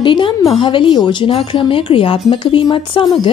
පඩිනම් මහවැලි යෝජනා ක්‍රමය ක්‍රියාත්මකවීමත් සමඟ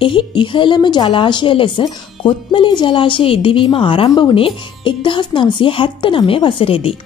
එහි ඉහළම ජලාශය ලෙස කොත්මලේ ජලාශය ඉදිවීම ආරම්භ වුණේ එක්දහස් නම්සිය හැත්ත නමය වසරෙදී.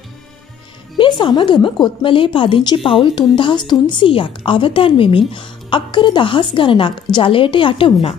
මේ සමගම කොත්මලේ පදිංචි පවුල් තුන්දහස් තුන්සීයක් අවතැන්වෙමින් අක්කර දහස් ගණනක් ජලයට යට වුණා.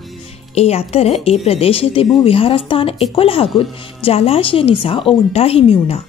ඒ අතර ඒ ප්‍රදේශය තිබූ විහාරස්ථාන එකොළහකුත් ජලාශය නිසා ඔවුන්ටා හිමි වුණා.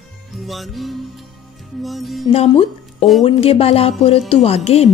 නමුත් ඔවුන්ගේ බලාපොරොත්තු වගේම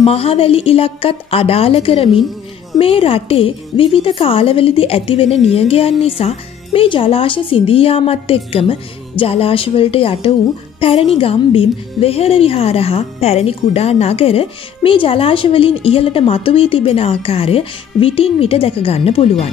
මහවැලි ඉලක්කත් අඩාල කරමින් මේ රටේ විවිධ කාලවලදි ඇතිවෙන නියගයන් නිසා මේ ජලාශ සිඳීයාමත් එක්කම ජලාශවලට යට වූ පැරණි ගම්බිම් වෙහෙර විහාරහා පැරණි කුඩා නගර මේ ජලාශවලින් ඉහළට මතුවී තිබෙන ආකාරය විටින් විට දැකගන්න පුළුවන්.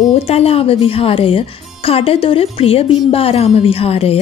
ඕතලාව විහාරය කඩදොර ප්‍රියබිම්බාරාම විහාරය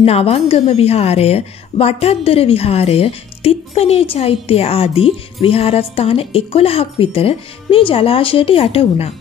නවංගම විහාරය වටද්දර විහාරය තිත්පනේ චෛත්‍යය ආදී විහාරස්ථාන එකොළහක් විතර මේ ජලාශයට යට වුණා.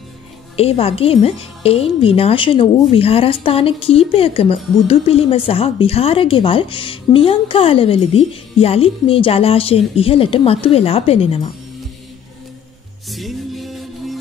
ඒ වගේම එයින් විනාශ නො වූ විහාරස්ථාන කීපයකම බුදු පිළිම සහ විහාරගෙවල් නියංකාලවලදී යළිත් මේ ජලාශයෙන් ඉහළට මතුවෙලා පෙනෙනවා.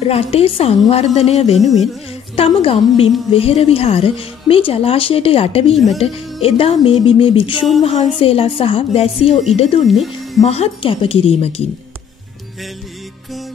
රටේ සංවර්ධනය වෙනුවෙන් තම ගම්බිම් වෙහෙර විහාර මේ ජලාශයට යටවීමට එදා මේ බිමේ භික්‍ෂූන් වහන්සේලා සහ වැසියෝ ඉඩ දුන්නේ මහත් කැපකිරීමකින්.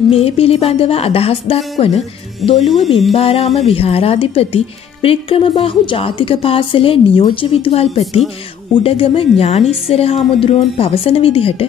මේ පිළිබඳව අදහස් දක්වන දොළුව බිම්බාරාම විහාරාධිපති වික්‍රමබාහු ජාතික පාසලේ නියෝජ්‍ය විදුවල්පති උඩගම ඥානිස්සර හාමුදුරුවන් පවසන විදිහට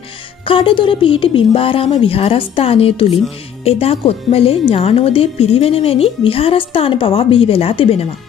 කඩදොර පිහිටි බිම්බාරාම විහාරස්ථානය තුළින් එදා කොත්මලේ ඥානෝදය පිරිවෙනවැනි විහාරස්ථාන පවා බිහිවෙලා තිබෙනවා.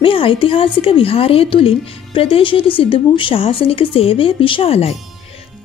මේ ඓතිහාසික විහාරය තුළින් ප්‍රදේශයට සිදු වූ ශාසනික සේවය විශාලයි.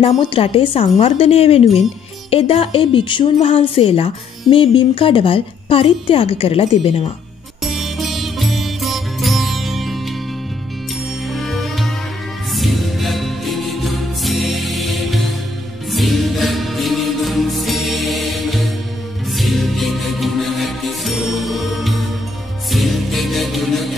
නමුත් රටේ සංවර්ධනය වෙනුවෙන් එදා ඒ භික්‍ෂූන් වහන්සේලා මේ බිම්කඩවල් පරිත්‍යාග කරලා තිබෙනවා.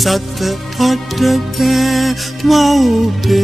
සත අට පෑ මව්පේම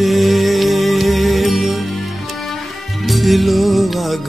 තිලොවග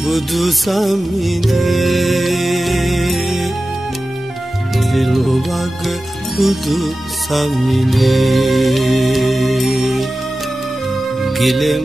බුදු සමිනේ තිලොවග බුදු සමිනේ ගිලෙම්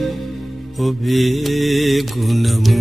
ඔබේ ගුණමූදේ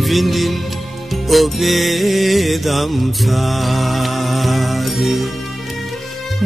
විඳින් ඔබේ දම්සාදේ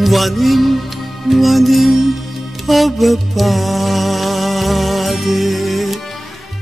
වදින් වදින් ඔබ පාදේ.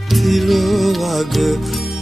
තිලොවග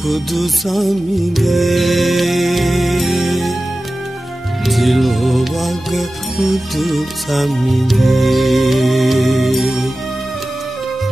බුදු සමිනේ තිලොවග බුදු සමිනේ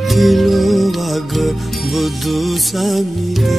තිලොවග බුදු සමිනේ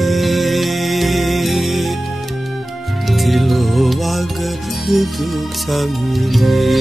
තිලොවග බුදු සමිනේ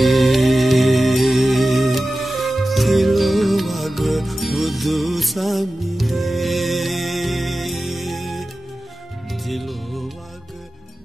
තිලොවග බුදු සමිනේ තිලොවග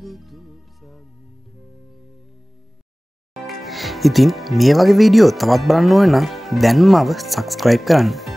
බුදු ඉතින් මේ වගේ වීඩියෝ තවත් බලන්න ඕන නම් දැන්ම අව සක්ස්ක්‍රයිබ් කරන්න.